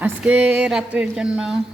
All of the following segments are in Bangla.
আজকে রাত্রের জন্য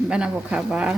বানাবো খাবার।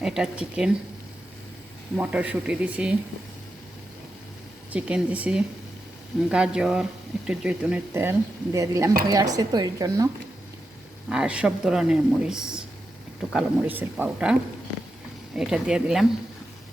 এটা চিকেন মটরশুঁটি দিছি। চিকেন দিছি। গাজর, একটু জৈতুনের তেল দিয়ে দিলাম। হয়ে আসছে তো এর জন্য। আর সব ধরনের মরিচ, একটু কালো মরিচের পাউডার। এটা দিয়ে দিলাম।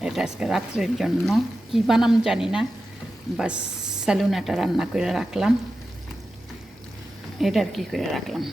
এটা আজকে রাত্রের জন্য। কী বানাম জানি না। বাস স্যালুন এটা রান্না করে রাখলাম। এটার কি করে রাখলাম?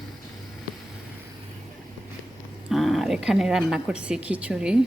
আর এখানে রান্না করছি খিচুড়ি।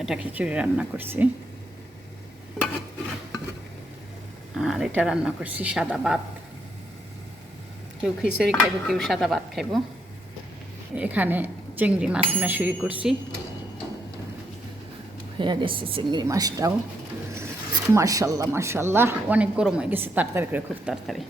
এটা খিচুড়ি রান্না করছি। আর এটা রান্না করছি সাদা ভাত। কেউ খিচুড়ি খাইব, কেউ সাদা ভাত খাইব। এখানে চিংড়ি মাছ মেশুই করছি। হয়ে গেছে চিংড়ি মাছটাও। মার্শাল্লাহ মার্শাল্লাহ অনেক গরম হয়ে গেছে, তাড়াতাড়ি করে খুব তাড়াতাড়ি।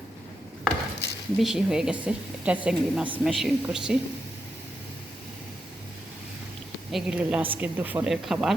বেশি হয়ে গেছে, এটা চিংড়ি মাছ মেশুই করছি। এগুলো হলো আজকে দুপুরের খাবার।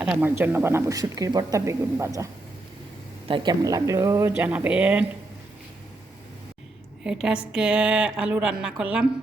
আর আমার জন্য বানাবো শুটকির ভর্তা, বেগুন ভাজা। তাই কেমন লাগল জানাবেন। এটা আজকে আলু রান্না করলাম,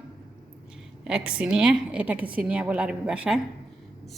এক সিনিয়ে। এটাকে সিনিয়া বলে আরবি ভাষায়।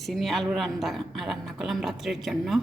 চিনি আলু রান্না রান্না করলাম রাত্রের জন্য।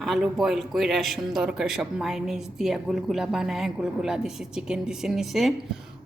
আলু বয়েল কইরা সুন্দর করে সব মাইনিজ দিয়া গুলগুলা বানায় গুলগুলা দিছি চিকেন দিছি নিচে।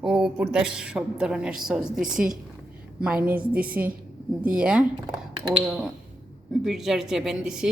ও উপর সব ধরনের সস দিছি মাইনিজ দিছি দিয়া। ও বিরজার জেবেন দিছি,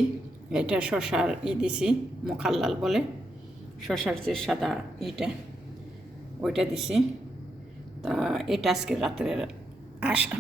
এটা শশার ই দিছি, মোখাল্লাল বলে। শশার যে সাদা ইটা, ওইটা দিছি। তা এটা আজকে রাত্রের আশা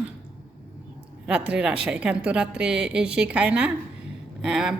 রাত্রের আশা। এখান তো রাত্রে এসে খায় না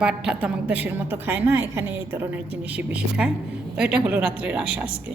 বাট্টা তামাক দেশের মতো খায় না, এখানে এই ধরনের জিনিসই বেশি খায়। তো এটা হলো রাত্রের আশা আজকে।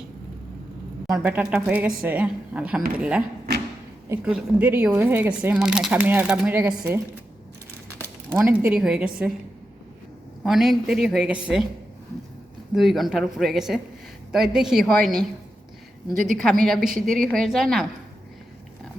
আমার ব্যাটারটা হয়ে গেছে, আলহামদুলিল্লাহ। একটু দেরিও হয়ে গেছে, মনে হয় খামিরাটা মরে গেছে। অনেক দেরি হয়ে গেছে। অনেক দেরি হয়ে গেছে। দুই ঘণ্টার উপরে গেছে। তাই দেখি হয়নি। যদি খামিরা বেশি দেরি হয়ে যায় না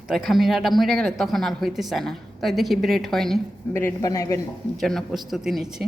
তাই খামিরাটা মরে গেলে তখন আর হইতে চায় না। তাই দেখি ব্রেড হয়নি। ব্রেড বানাইবেন জন্য প্রস্তুতি নিচ্ছি।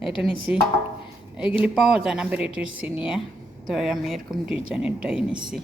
এটা নিচ্ছি। এইগুলি পাওয়া যায় না ব্রেডের নিয়ে। তো আমি এরকম ডিজাইনেরটাই নিচ্ছি।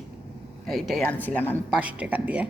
এইটাই আনছিলাম আমি পাঁচ টাকা দিয়ে।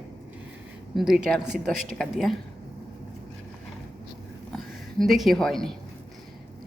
দুইটা আনছি দশ টাকা দিয়ে। দেখি হয়নি।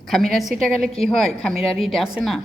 খামিরা সিটা গেলে কি হয়? খামিরার ইটা আছে না?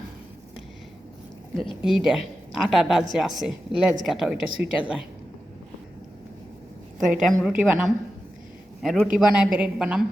ইটা আটাটা যে আছে। লেজ গাটা ওইটা সুইটা যায়। তো এটা আমি রুটি বানাম। রুটি বানাই ব্রেড বানাম।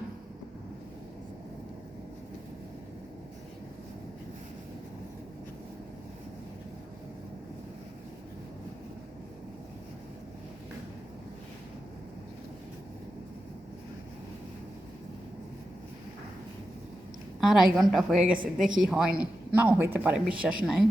আড়াই ঘণ্টা হয়ে গেছে, দেখি হয়নি। নাও, হইতে পারে, বিশ্বাস নাই।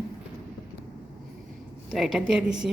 তো এটা দিয়ে দিছি।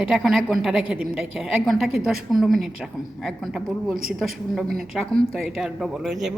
এটা এখন এক ঘণ্টা রেখে দিম, রেখে। এক ঘণ্টা কি দশ পনেরো মিনিট রাখুন এক ঘণ্টা ভুল বলছি, দশ পনেরো মিনিট রাখুন তো এটা ডবল হয়ে যাব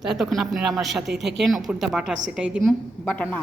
তো এতক্ষণ আপনারা আমার সাথেই থাকেন উপর দা বাটা সেটাই দিব বাটা না,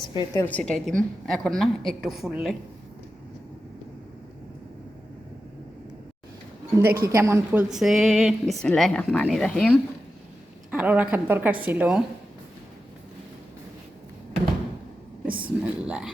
স্প্রে তেল সেটাই দিমু, এখন না একটু ফুললে। দেখি কেমন ফুলছে। বিসমুল্লাহ রহমান রাহিম। আরও রাখার দরকার ছিল বিসমুল্লাহ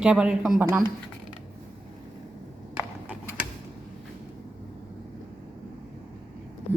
এটা আবার এরকম বানাম।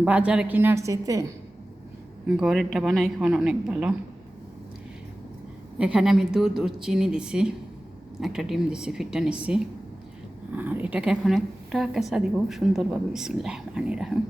বাজারে কেনার চাইতে ঘরেরটা বানাই এখন অনেক ভালো। এখানে আমি দুধ ও চিনি দিছি, একটা ডিম দিছি ফিটটা নিচ্ছি আর এটাকে এখন একটা কেঁচা দিব, সুন্দরভাবে বিসমিল্লাহ পানি রাখুন।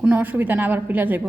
কোনো অসুবিধা না, আবার পিলা যাব।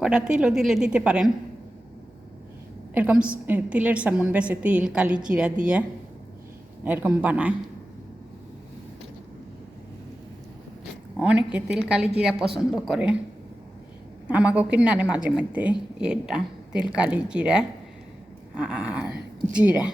কটা তিলও দিলে দিতে পারেন। এরকম তিলের সামুন বেছে তিল, কালি জিরা দিয়ে এরকম বানায়। অনেকে তিল, কালি জিরা পছন্দ করে। আমাকেও কিনে আনে মাঝে মধ্যে এটা, তেল, কালি জিরা আর জিরা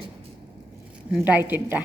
ডাইটেরটা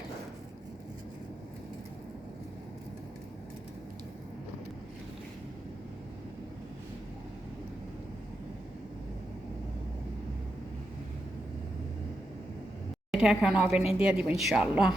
এটা এখন ওভেনে দিয়ে দিব ইনশাআল্লাহ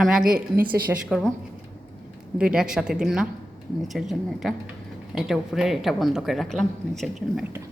আমি আগে নিচে শেষ করব দুইটা একসাথে দিম না নিচের জন্য এটা এটা উপরে এটা বন্ধ করে রাখলাম নিচের জন্য এটা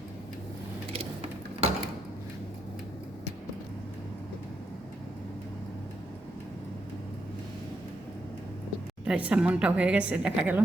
তাই সামনটা হয়ে গেছে দেখা গেল।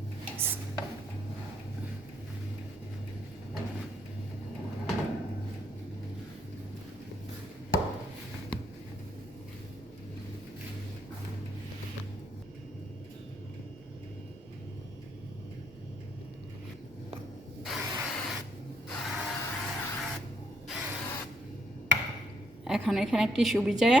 এখন এখানে টিস্যু ভিজায়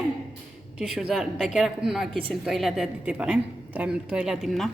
টিস্যু যা ডেকে রাখুন নয় কিচেন তৈলা দিয়ে দিতে পারেন। তো আমি তৈলা দিম না।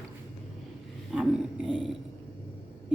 আমি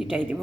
এটাই দেব।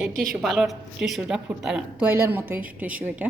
এই টিস্যু ভালো টিস্যুটা ফুটা তৈলার মতোই টিস্যু এটা।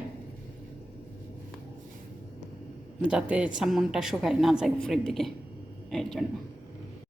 যাতে সামনটা শুকায় না যায় উপরের দিকে, এর জন্য।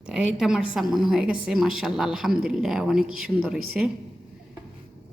তো এই তো আমার সামন হয়ে গেছে মার্শাল্লাহ আলহামদুলিল্লাহ, অনেক সুন্দর হয়েছে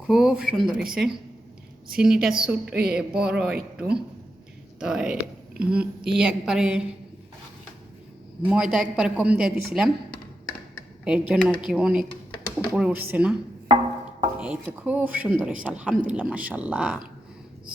খুব সুন্দর হয়েছে চিনিটা সুট বড় একটু। তো ই একবারে ময়দা একবারে কম দিয়ে দিছিলাম। এর জন্য আর কি অনেক উপরে উঠছে না। এই তো খুব সুন্দর হয়েছে আলহামদুলিল্লাহ মার্শাল্লাহ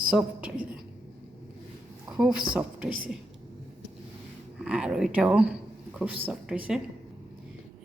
সফট হয়েছে খুব সফট হয়েছে আর ওইটাও খুব সফট হয়েছে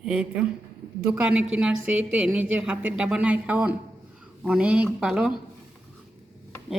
এই তো, দোকানে কেনার সেইতে নিজের হাতের ডাবা নাই খাওয়ান। অনেক ভালো।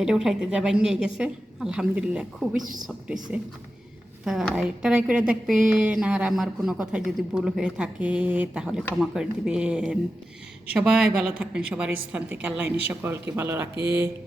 এটা উঠাইতে যা ভেঙে গেছে। আলহামদুলিল্লাহ, খুবই সফট হয়েছে তাই ট্রাই করে দেখবেন, আর আমার কোনো কথায় যদি ভুল হয়ে থাকে, তাহলে ক্ষমা করে দিবেন। সবাই ভালো থাকবেন, সবার স্থান থেকে আল্লাহ ইনি সকলকে ভালো রাখে।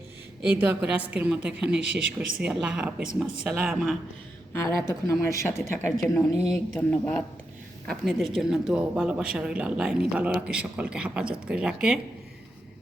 এই দোয়া করে আজকের মতো এখানে শেষ করছি। আল্লাহ হাফেজ মাসালামা আর এতক্ষণ আমার সাথে থাকার জন্য অনেক ধন্যবাদ। আপনাদের জন্য দোয়া ও ভালোবাসা রইল। আল্লাহ ইনি ভালো রাখে, সকলকে হেফাজত করে রাখে।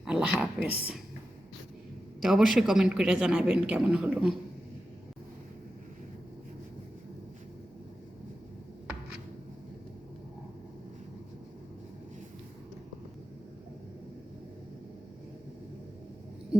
আল্লাহ হাফেজ। তো অবশ্যই কমেন্ট করে জানাবেন কেমন হলো।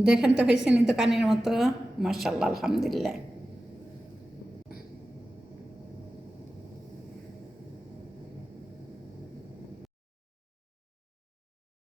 দেখেন তো হয়েছে নি দোকানের মতো। মার্শাল্লাহ আলহামদুলিল্লাহ।